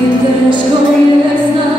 Ти йдеш, коли я знаю.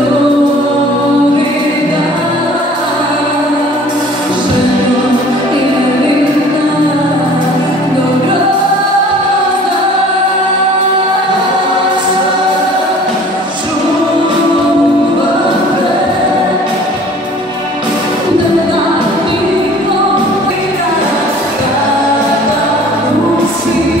see.